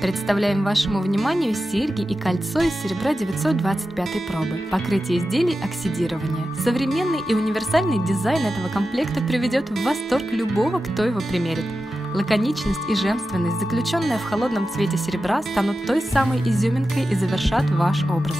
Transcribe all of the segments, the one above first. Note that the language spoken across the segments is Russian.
Представляем вашему вниманию серьги и кольцо из серебра 925 пробы. Покрытие изделий оксидирование. Современный и универсальный дизайн этого комплекта приведет в восторг любого, кто его примерит. Лаконичность и женственность, заключенная в холодном цвете серебра, станут той самой изюминкой и завершат ваш образ.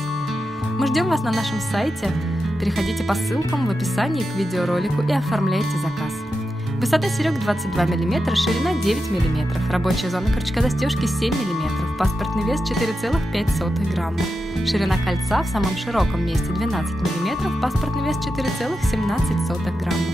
Мы ждем вас на нашем сайте. Переходите по ссылкам в описании к видеоролику и оформляйте заказ. Высота серег 22 мм, ширина 9 мм, рабочая зона крючка застежки 7 мм, паспортный вес 4,5 грамма. Ширина кольца в самом широком месте 12 мм, паспортный вес 4,17 грамма.